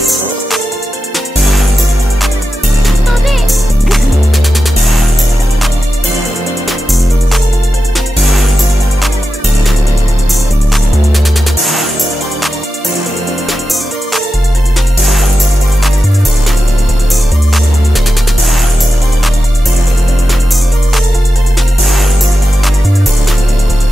peaceful